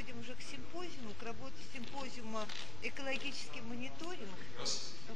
переходим уже к симпозиуму, к работе симпозиума «Экологический мониторинг».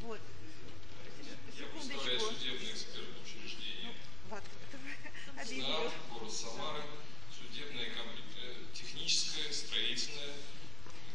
Вот. Секундочку. Я судебный эксперт учреждения. Ну, ладно, город Самара, судебная, э, техническая, строительная,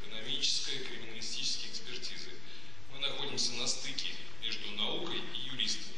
экономическая, криминалистические экспертизы. Мы находимся на стыке между наукой и юристами.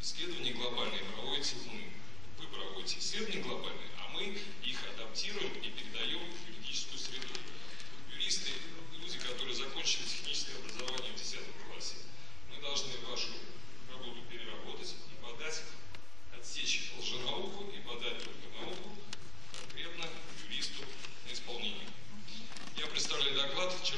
Исследования глобальные проводите мы. Вы проводите исследования глобальные, а мы их адаптируем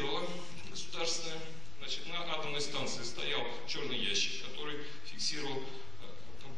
реагировало государственное. Значит, на атомной станции стоял черный ящик, который фиксировал э,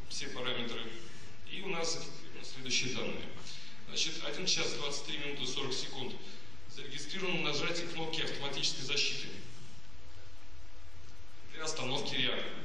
все параметры. И у нас следующие данные. Значит, 1 час 23 минуты 40 секунд зарегистрировано нажатие кнопки автоматической защиты для остановки реактора.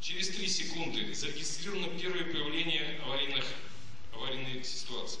Через 3 секунды зарегистрировано первое появление аварийных, аварийной ситуации.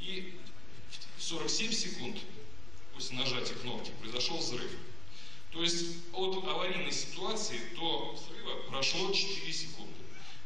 И в 47 секунд после нажатия кнопки произошел взрыв. То есть от аварийной ситуации до взрыва прошло 4 секунды.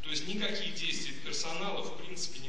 То есть никакие действия персонала в принципе не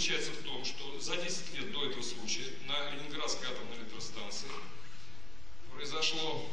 заключается в том, что за 10 лет до этого случая на Ленинградской атомной электростанции произошло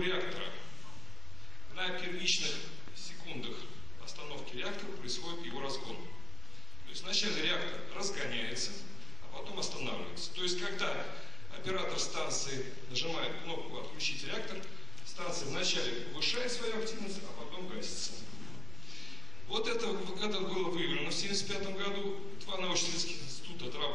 порядке.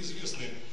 известны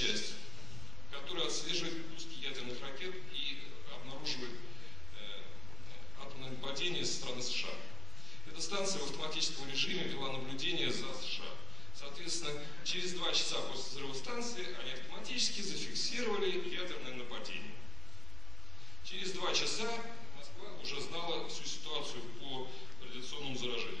часа Москва уже знала всю ситуацию по радиационному заражению.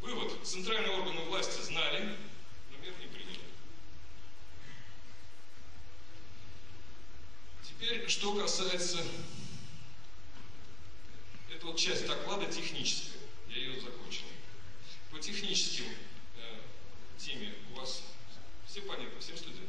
Вывод. Центральные органы власти знали, но мер не приняли. Теперь, что касается... Это вот часть доклада техническая. Я ее закончил. По техническим э, теме у вас все понятно, всем студентам.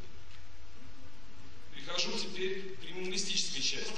Перехожу теперь гуманистической части.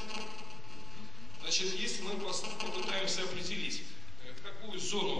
Значит, если мы попытаемся определить, э, какую зону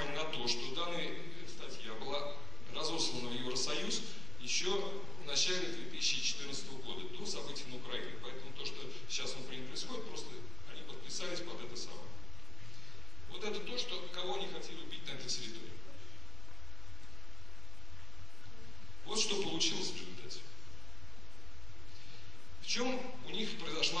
чем у них произошла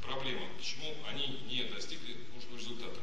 проблема, почему они не достигли нужного результата.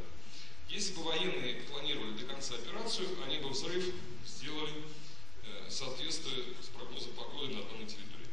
Если бы военные планировали до конца операцию, они бы взрыв сделали э, соответствуя с прогнозом погоды на данной территории.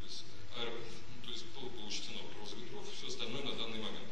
То есть, э, аэро... ну, то есть было бы учтено угроза ветров, все остальное на данный момент.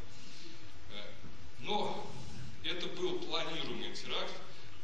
Э, но это был планируемый теракт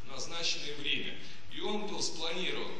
в назначенное время, и он был спланирован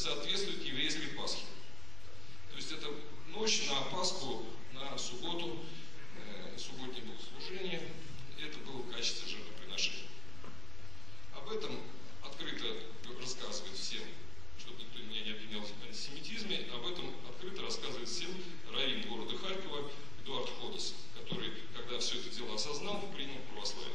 соответствует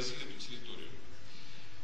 изобразили эту территорию.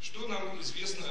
Что нам известно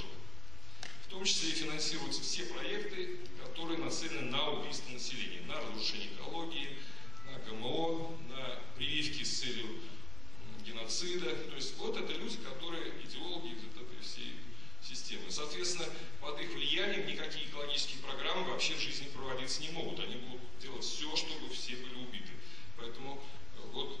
геноцида. То есть вот это люди, которые идеологи вот этой всей системы. Соответственно, под их влиянием никакие экологические программы вообще в жизни проводиться не могут. Они будут делать все, чтобы все были убиты. Поэтому э, вот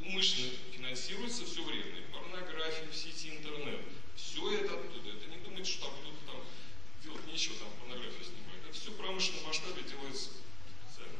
умышленно финансируется все вредное. Порнография в сети, интернет. Все это оттуда. Это не думайте, что там будут там делать нечего, там порнографию снимать. Это все в промышленном масштабе делается специально.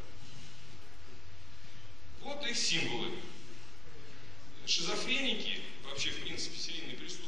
Вот их символы шизофреники, вообще в принципе серийные преступники,